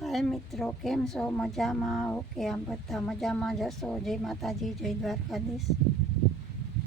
હાય મિત્રો, કેમ છો? મજામાં? ઓકે, આમ બધા મજામાં જશો જય માતાજી, જય દ્વારકાધીશ.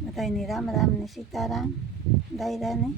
બધાની રામ રામ ને સીતારામ. દાયરાને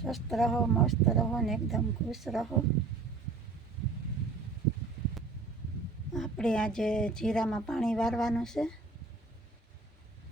સ્વસ્થ રહો, મસ્ત રહો ને એકદમ ખુશ રહો. આપણે આજે જીરામાં પાણી વારવાનું છે.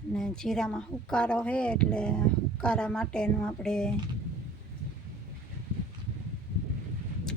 ને જીરામાં હુકારો છે, એટલે હુકારા માટેનું આપણે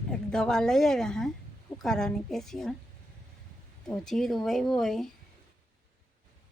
એક દવા લઈ આવ્યા હા, ફુકારાની પેશિયલ તો જીરું વાવ્યું હોય,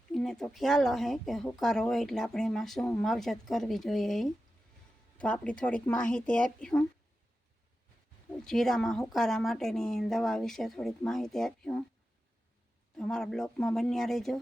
એને તો ખ્યાલ હે કે હુકારો હોય એટલે આપણે એમાં શું માવજત કરવી જોઈએ એ તો આપણી થોડીક માહિતી આપી હું. જીરામાં હુકારા માટેની દવા વિશે થોડીક માહિતી આપી તો અમારા બ્લોગમાં બન્યા રહેજો.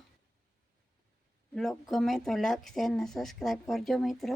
બ્લોગ ગમે તો લાઈક, શેર ને સબસ્ક્રાઈબ કરજો મિત્રો.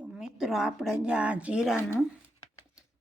તો મિત્રો, આપણે જે આ જીરાનું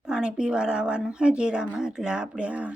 પાણી પીવડાવવાનું હે જીરામાં, એટલે આપણે આ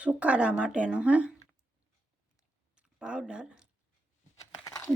સુકારા માટેનું હે પાવડર.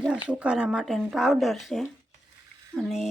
જે આ સુકારા માટેનું પાવડર છે અને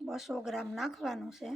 બસો ગ્રામ નાખવાનું છે.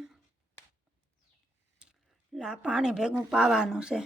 એટલે આ પાણી ભેગું પાવાનું છે,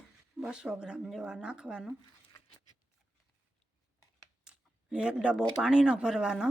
બસો ગ્રામ જેવા નાખવાનું. એક ડબ્બો પાણીનો ભરવાનો.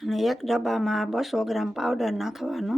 અને એક ડબ્બામાં બસો ગ્રામ પાવડર નાખવાનો.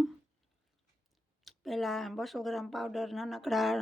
પહેલાં બસો ગ્રામ પાવડર નાનકડા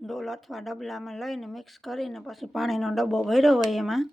ડોલ અથવા ડબલામાં લઈને મિક્સ કરીને પછી પાણીનો ડબ્બો ભર્યો હોય એમાં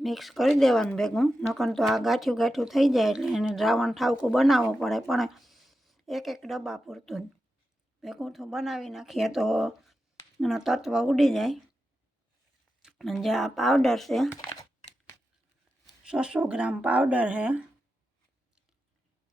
મિક્સ કરી દેવાનું ભેગું. નકર તો આ ગાંઠિયું ગાંઠિયું થઈ જાય એટલે એને દ્રાવણ ઠાવકું બનાવવું પડે, પણ એક એક ડબ્બા પૂરતું ભેગું તો બનાવી નાખીએ તો એના તત્વ ઉડી જાય. અને જે આ પાવડર છે, છસો ગ્રામ પાવડર છે.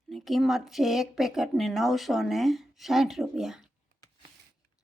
ને કિંમત છે એક પેકેટની નવસો ને સાઠ રૂપિયા.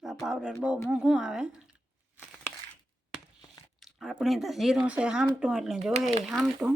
આ પાવડર બહુ મોંઘું આવે. આપણે તો જીરું છે હામટું, એટલે જોહે એ હામટું.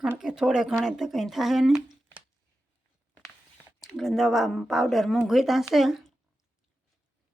કારણ કે થોડે ઘણે તો કંઈ થાય નહીં. દવા પાવડર મોંઘી છે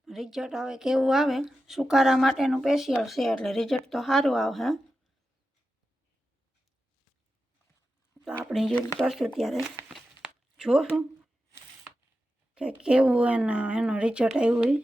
રિઝલ્ટ હવે કેવું આવે? સુકારા માટેનું સ્પેશિયલ છે, એટલે રિઝલ્ટ તો સારું આવશે. તો આપણે યુઝ કરશું ત્યારે. જોશું. કે કેવું એના, એનું રિઝલ્ટ આવ્યું હોય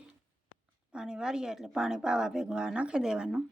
પાણી વાળીએ એટલે પાણી પાવા ભેગવા નાખી દેવાનું.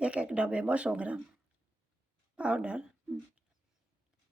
એક એક ડબ્બે બસો ગ્રામ પાવડર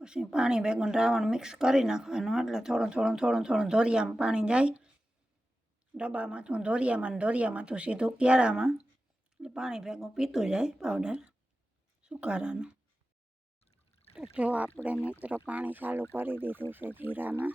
પછી પાણી ભેગું દ્રાવણ મિક્સ કરી નાખવાનું. એટલે થોડું થોડું થોડું થોડું ધોરિયામાં પાણી જાય. ડબ્બામાંથી ધોરિયામાં ધોરિયામાંથી સીધું ક્યારામાં પાણી ભેગું પીતું જાય પાવડર સુકારાનું. જો આપણે મિત્રો પાણી ચાલુ કરી દીધું છે જીરામાં.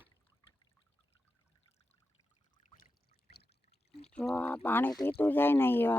જો આ પાણી પીતું જાય ને એ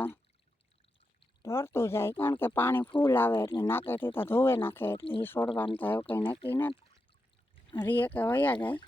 ઢોળતું જાય, કારણ કે પાણી ફૂલ આવે એટલે નાકેથી તો ધોવે નાખે, એટલે એ છોડવાનું તો એવું કંઈ નક્કી નથી. રીએ કે વયા જાય.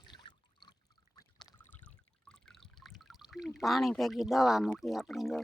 પાણી ભેગી દવા મૂકી આપણે જો.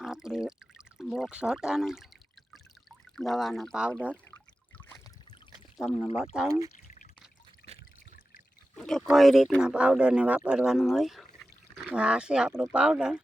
આપણી બોક્સ હતા ને. દવાના પાવડર તમને બતાવું કે કઈ રીતના પાવડરને વાપરવાનું હોય. આ છે આપણું પાવડર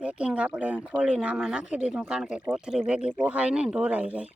પેકિંગ આપણે ખોલીને આમાં નાખી દીધું કારણ કે કોથરી ભેગી પોહાય નહીં ઢોરાઈ જાય.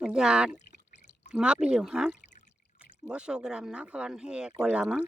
જે માપ્યું હા. બસો ગ્રામ નાખવાનું છે એક ઓલામાં.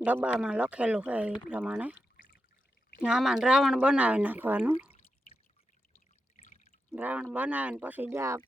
ડબ્બામાં લખેલું હોય એ પ્રમાણે. આમાં દ્રાવણ બનાવી નાખવાનું. દ્રાવણ બનાવીને પછી જ્યાં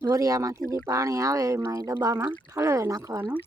દોરિયામાંથી જે પાણી આવે એમાં એ ડબ્બામાં ઠલવે નાખવાનું.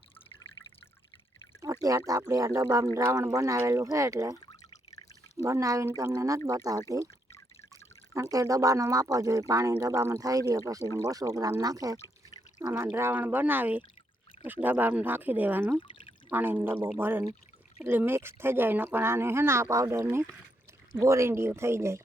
અત્યારે તો આપણે આ ડબ્બામાં દ્રાવણ બનાવેલું છે એટલે બનાવીને તમને નથી બતાવતી. કારણ કે ડબ્બાનો માપ જ હોય, પાણી ડબ્બામાં થઈ રહ્યો પછી બસો ગ્રામ નાખે, આમાં દ્રાવણ બનાવી, પછી ડબ્બામાં નાખી દેવાનું. પાણીનો ડબ્બો ભરીને એટલે મિક્સ થઈ જાય ને પણ આને હે ને આ પાવડરની બોરિંડિયું થઈ જાય.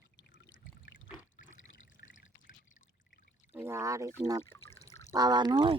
પછી આ રીતના પાવાનું હોય,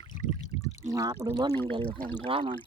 ને આપણું બની ગયેલું છે બ્રાહ્મણ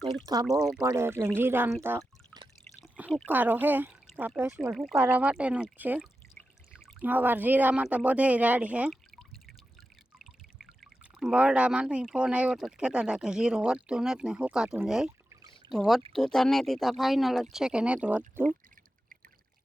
તડકા બહુ પડે એટલે જીરામાં તો હુકારો છે, તો સ્પેશિયલ હુકારા માટેનું જ છે. હવાર જીરામાં તો બધે રેડ છે. બરડામાંથી ફોન આવ્યો તો કહેતા હતા કે જીરું વધતું નથી ને હુકાતું જાય. તો વધતું તો નહીં તીતા ફાઇનલ જ છે કે નથી વધતું.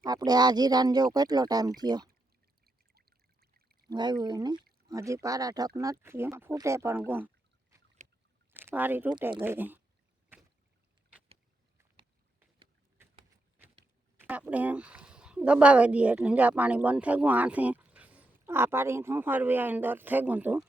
આપણે આ જીરાને જેવો કેટલો ટાઈમ થયો? વાવ્યું એને હજી પારા ઠક નથી ફૂટે પણ ગું પારી તૂટે ગઈ. આપણે દબાવી દઈએ એટલે જ્યાં પાણી બંધ થઈ ગયું. આથી આ પાણી હું ફરવી? આવીને દર થઈ ગયું તું.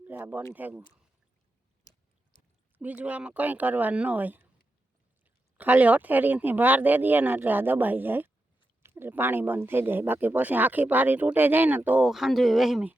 એટલે બંધ થઈ ગયું. બીજું આમાં કંઈ કરવાનું ન હોય. ખાલી હથેરીથી ભાર દે દઈએ ને એટલે આ દબાઈ જાય. એટલે પાણી બંધ થઈ જાય. બાકી પછી આખી પારી તૂટે જાય ને તો ખાંધવી વહેમી.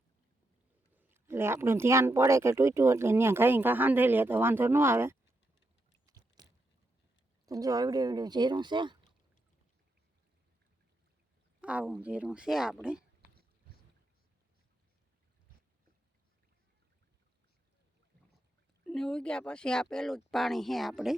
એટલે આપણું ધ્યાન પડે કે તૂટ્યું એટલે ત્યાં ઘાઈ ઘા લે તો વાંધો ન આવે. જો એવડું એવડું જીરું છે. આવું જીરું છે આપણે. ને ઉગ્યા પછી આ પેલું જ પાણી છે આપણે.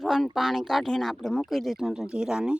ત્રણ પાણી કાઢીને આપણે મૂકી દીધું હતું જીરાને.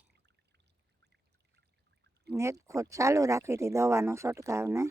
એક ખોટ ચાલુ રાખી હતી દવાનો છંટકાવને.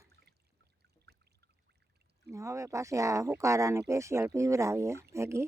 હવે પાછી આ હુકારાને સ્પેશિયલ પીવરાવીએ ભેગી.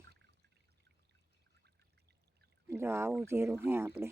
જો આવું જીરું હે આપણે.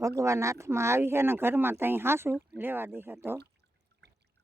ભગવાન હાથમાં આવી છે ને ઘરમાં ત્યાં હાસું લેવા દે તો.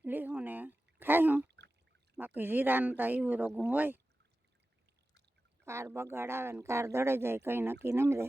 લીધું ને ખાયું બાકી જીરાનું તો એવું રોગું હોય. કાર બગાડ આવે ને કાર દડે જાય, કંઈ નક્કી નમ રહે.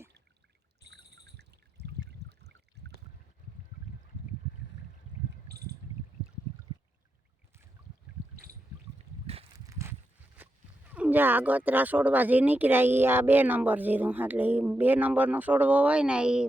જા, આગતરા છોડવા જે નીકળ્યા એ આ બે નંબર જીરું, એટલે એ બે નંબરનો છોડવો હોય ને એ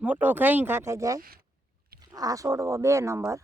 મોટો ઘઈ ખાતે જાય. આ છોડવો બે નંબર.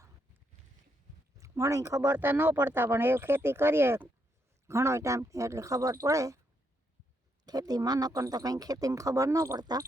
મને ખબર તો ન પડતા, પણ એ ખેતી કરીએ ઘણો ટાઈમથી એટલે ખબર પડે. ખેતીમાં, નકર તો કંઈ ખેતીમાં ખબર ન પડતા.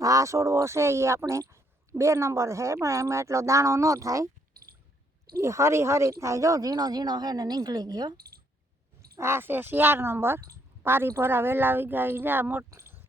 આ છોડવો છે એ આપણે બે નંબર છે, પણ એમાં એટલો દાણો ન થાય. એ હરી હરી થાય, જો ઝીણો ઝીણો છે ને નીકળી ગયો. આ છે ચાર નંબર. પારી ભરા વેલા આવી ગયા જા મોટ,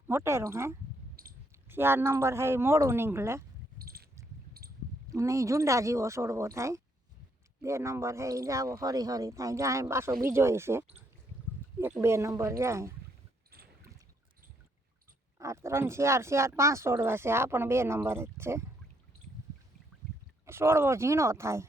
મોટેરું, હે. ચાર નંબર છે એ મોડું નીકળે. નહીં ઝુંડા જેવો છોડવો થાય. બે નંબર હે એ જાવો હરી હરી, ત્યાં જાય, પાછો બીજો છે. એક બે નંબર જાય. આ ત્રણ ચાર ચાર પાંચ છોડવા છે, આ પણ બે નંબર જ છે. છોડવો ઝીણો થાય.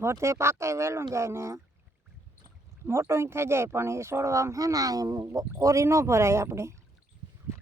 વધે પાકે વહેલું જાય ને, મોટું થઈ જાય, પણ એ છોડવામાં છે ને એમ કોરી ન ભરાય આપણે.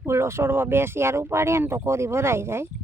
ઓલો છોડવો બે શિયાર ઉપાડીએ ને તો કોરી ભરાઈ જાય.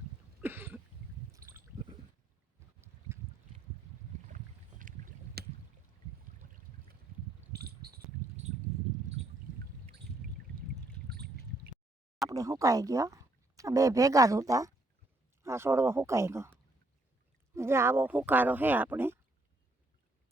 આપણે સુકાઈ ગયો. આ બે ભેગા જ આ છોડવો સુકાઈ ગયો. જે આવો હુકારો છે આપણે.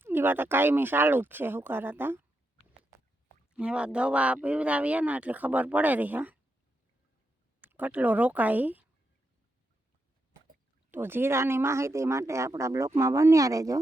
એવા તો કાયમી ચાલુ જ છે હુકારાતા. એવા દવા પીવડાવીએ ને એટલે ખબર પડે રહી હા. કેટલો રોકાય તો જીરાની માહિતી માટે આપણા બ્લોકમાં બન્યા રહેજો.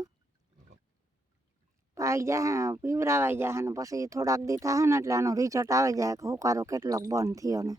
પાઈ જાય પીવરાવાઈ જાય ને પછી થોડાક દી થાય ને એટલે આનો રિઝલ્ટ આવી જાય કે હુકારો કેટલોક બંધ થયો ને.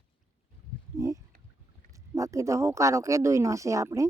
બાકી તો હુકારો કેદુય ન છે આપણે.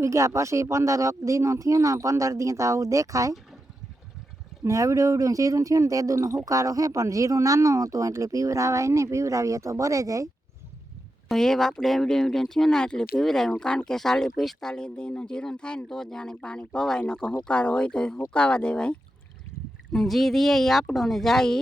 વીઘા પછી પંદર વખત દીનો થયું ને પંદર દી તો આવું દેખાય. ને અવડું અવડું જીરું થયું ને તેદુનો હુકારો હે, પણ જીરું નાનું હતું એટલે પીવરાવાય નહીં, પીવરાવીએ તો બરે જાય. તો એ આપણે એવડું એવડું થયું ને એટલે પીવરાયું, કારણ કે સાલી પિસ્તાલીસ દીનું જીરું થાય ને તો જાણે પાણી પવાય ન કે હુકારો હોય તો હુકાવા દેવાય. જી રીએ એ આપણું ને જાય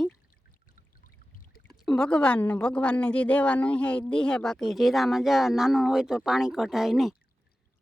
ભગવાનને ભગવાનને જે દેવાનું છે એ દીહે બાકી જીરામાં જ નાનું હોય તો પાણી કઢાય નહીં.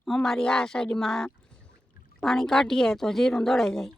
અમારી આ સાઈડમાં પાણી કાઢીએ તો જીરું દળે જાય.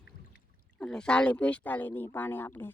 એટલે ચાલી પિસ્તાલીસ દી પાણી આપણે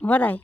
ભરાય.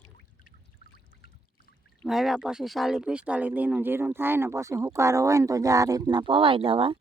વાવ્યા પછી ચાલી પિસ્તાલીસ દીનું જીરું થાય ને પછી હુકારો હોય ને તો જે આ રીતના પવાય દવા.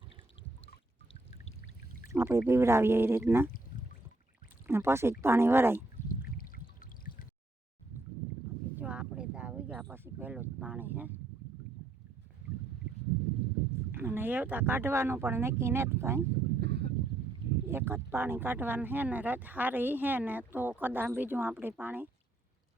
આપણે પીવડાવીએ એ રીતના. પછી જ પાણી ભરાય જો આપણે તો આવી ગયા પછી પહેલું જ પાણી, હે? અને એવતા કાઢવાનું પણ નક્કી જ કાંઈ. એક જ પાણી કાઢવાનું હે ને રથ હારી હે ને, તો કદાચ બીજું આપણે પાણી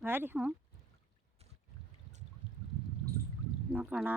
વાર્યું નકણ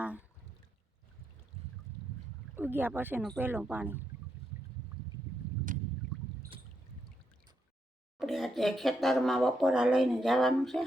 ઉગ્યા પછીનું પહેલું પાણી. આપણે આજે ખેતરમાં બપોરા લઈને જવાનું છે.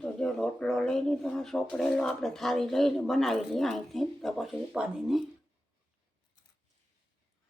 તો જો રોટલો લઈ લીધો આ સોપડેલો આપણે થાળી લઈને બનાવી લઈએ અહીંથી તો પછી ઉપાદીને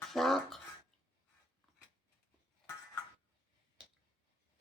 શાક.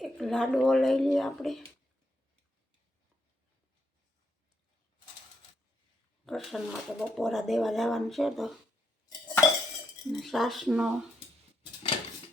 એક લાડવો લઈ લઈએ આપણે. કરશન માટે બપોરા દેવા જવાનું છે તો. સાસનો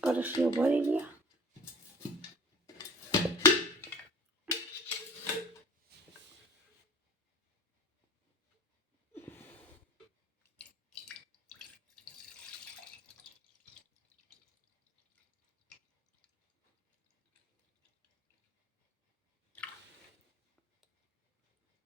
કરસીઓ ભરી ગયા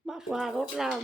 પાછું આ રોટલા,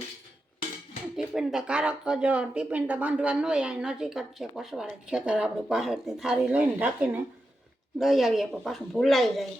ટિફિન તો કારક જ, ટિફિન તો બાંધવાનું હોય અહીં નજીક જ છે પસવાડે ખેતર આપણી પાસેથી થાળી લઈને ઢાંકીને દઈ આવીએ, પણ પાછું ભૂલાઈ જાય.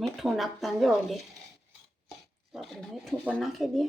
મીઠું નાખતા જો દે. તો આપણે મીઠું પણ નાખી દઈએ.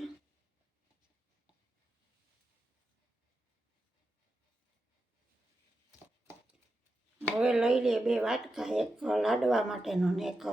હવે લઈ લઈએ બે વાટકા, એક લાડવા માટેનો ને એક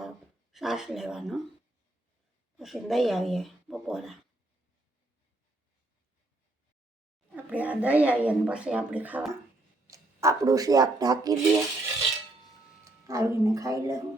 સાસ લેવાનો. પછી દહીં આવીએ બપોરા. આપણે આ દહીં આવીએ ને પછી આપણે ખાવા. આપણું શાક ઢાંકી દઈએ. આવીને ખાઈ લેવું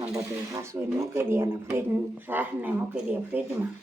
આ બધું સાસવીને મૂકી દઈએ અને ફ્રીજ રાહને મૂકી દઈએ ફ્રીજમાં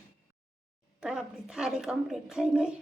તો આપણી થાળી કમ્પ્લીટ થઈ ગઈ.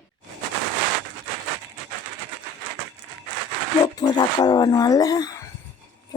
બપોરા કરવાનું હાલે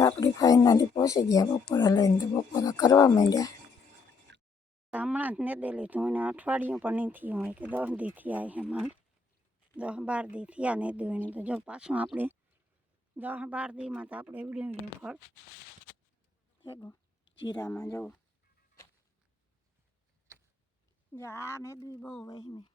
તો આપણી ફાઇનલી પહોંચી ગયા, બપોરા લઈને તો બપોરા કરવા માંડ્યા. હમણાં જ ને દે લીધું અને અઠવાડિયું પણ નહીં થયું હોય કે દસ દી થયા છે મારે. દસ બાર દી થયા ને દઉં એને, તો જો પાછું આપણે દસ બાર દીમાં તો આપણે એવડી એવડી ફળ. ભેગો, જીરામાં જવું જો આ ને દુઈ બહુ વહેમી.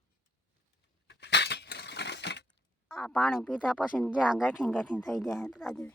આ પાણી પીતા પછી જ્યાં ગાંઠી ગાંઠી થઈ જાય રાજુ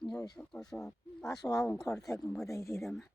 જોઈ શકો છો. પાછો આવું ખડ થાય ગયું બધા જીરામાં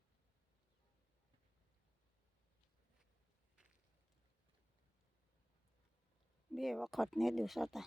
બે વખત નેદું હતા.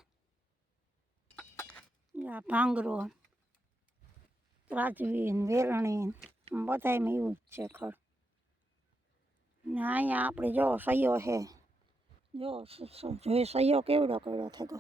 આ ભાંગરો રાજવી વેલણી ને બધાયમાં એવું જ છે ખડ ને અહીંયા આપણે જો સૈયો છે. જો જોઈ સૈયો કેવડો કેવડો થયો?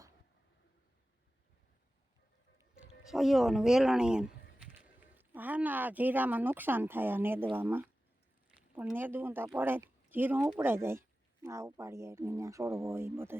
સૈયો ને વેલણી હા ના જીરામાં નુકસાન થયા નેદવામાં. પણ નેદવું તો પડે. જીરું ઉપડે જાય. આ ઉપાડીએ એટલે ત્યાં છોડવો હોય બધો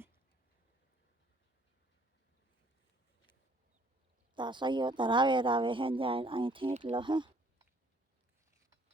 તા સયો તો રાવે રાવે હે જાય અહીંથી એટલો હે.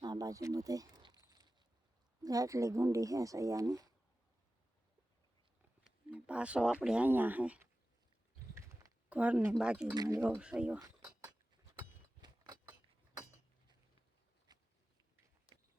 આ બાજુ બધે જેટલી ગુંડી હે સૈયાની. પાછો આપણે અહીંયા હે. ઘરની બાજુમાં જો સૈયો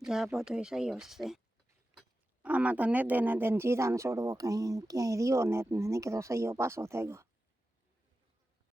જા બધો સૈયો છે આમાં તો નેદે નેદે ને દે ને છોડવો કાંઈ, ક્યાંય રહ્યો ને નીકળ્યો સૈયો પાછો થઈ ગયો